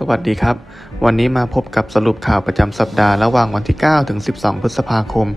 สวัสดีครับ วันนี้มาพบกับสรุปข่าวประจำสัปดาห์ระหว่างวันที่ 9 ถึง 12 พฤษภาคม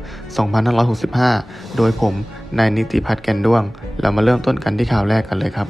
2565 โดยผม นายนิติพัฒน์แก่นด้วง เรามาเริ่มต้นกันที่ข่าวแรกกันเลยครับ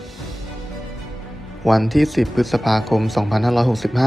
วันที่ 10 พฤษภาคม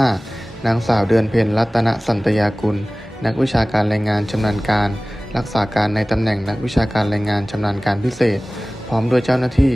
2565 นางสาวเดือนเพ็ญรัตนสันตยากุล นักวิชาการแรงงานชำนาญการ รักษาการในตำแหน่งนักวิชาการแรงงานชำนาญการพิเศษ พร้อมด้วยเจ้าหน้าที่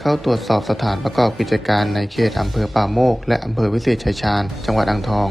เข้าตรวจสอบสถานประกอบกิจการในเขตอำเภอป่าโมก และอำเภอวิเศษชัยชาญ จังหวัดอ่างทอง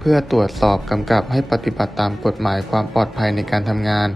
เพื่อตรวจสอบกำกับให้ปฏิบัติตามกฎหมายความปลอดภัยในการทำงาน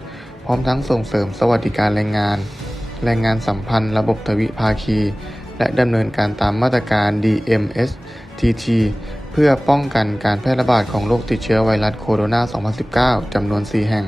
พร้อมทั้งส่งเสริมสวัสดิการแรงงาน แรงงานสัมพันธ์ ระบบทวิภาคี และดำเนินการตามมาตรการ DMSTT เพื่อป้องกันการแพร่ระบาดของโรคติดเชื้อไวรัสโคโรนา 2019 จำนวน 4 แห่ง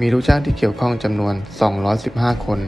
มีลูกจ้างที่เกี่ยวข้องจำนวน 215 คน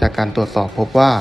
จากการตรวจสอบพบว่า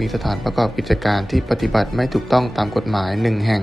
มีสถานประกอบกิจการที่ปฏิบัติไม่ถูกต้องตามกฎหมาย1แห่ง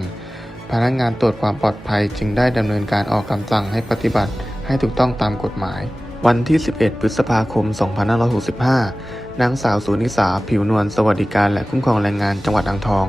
พนักงานตรวจความปลอดภัยจึงได้ดำเนินการออกคำสั่งให้ปฏิบัติให้ถูกต้องตามกฎหมาย วันที่ 11 พฤษภาคม 2565 นางสาวสุนิสา ผิวนวล สวัสดิการและคุ้มครองแรงงานจังหวัดอ่างทอง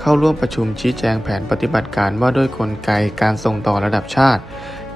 เข้าร่วมประชุมชี้แจงแผนปฏิบัติการว่าด้วยกลไกการส่งต่อระดับชาติ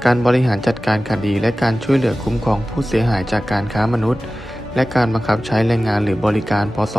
การบริหารจัดการคดี และการช่วยเหลือคุ้มครองผู้เสียหายจากการค้ามนุษย์ และการบังคับใช้แรงงานหรือบริการ พศ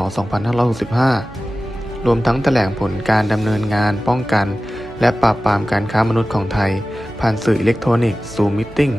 2565 รวมทั้งแถลงผลการดำเนินงานป้องกัน และปราบปรามการค้ามนุษย์ของไทย ผ่านสื่ออิเล็กทรอนิกส์ซูมิทติ้ง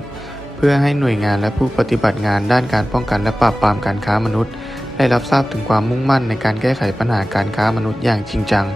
เพื่อให้หน่วยงานและผู้ปฏิบัติงานด้านการป้องกันและปราบปรามการค้ามนุษย์ ได้รับทราบถึงความมุ่งมั่นในการแก้ไขปัญหาการค้ามนุษย์อย่างจริงจัง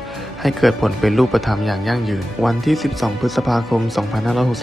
ให้เกิดผลเป็นรูปธรรมอย่างยั่งยืน วันที่ 12 พฤษภาคม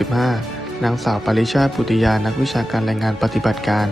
2565นางสาวปริชาติปุติยานักวิชาการแรงงานปฏิบัติการ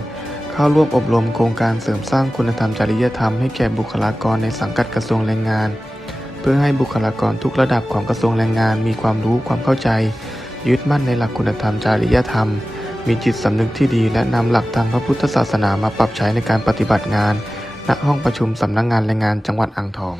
เข้าร่วมอบรมโครงการเสริมสร้างคุณธรรมจริยธรรมให้แก่บุคลากรในสังกัดกระทรวงแรงงาน เพื่อให้บุคลากรทุกระดับของกระทรวงแรงงาน มีความรู้ความเข้าใจ ยึดมั่นในหลักคุณธรรมจริยธรรม มีจิตสำนึกที่ดีและนำหลักทางพระพุทธศาสนามาปรับใช้ในการปฏิบัติงาน ณห้องประชุมสำนักงงานแรงงานจังหวัดอ่างทอง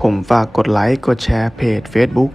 ผมฝากกดไลค์กดแชร์เพจ Facebook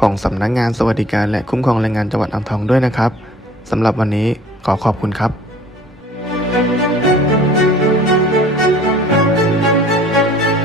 ของสำนักงงานสวัสดิการและคุ้มครองแรงงานจังหวัดอ่างทองด้วยนะครับสำหรับวันนี้ขอขอบคุณครับ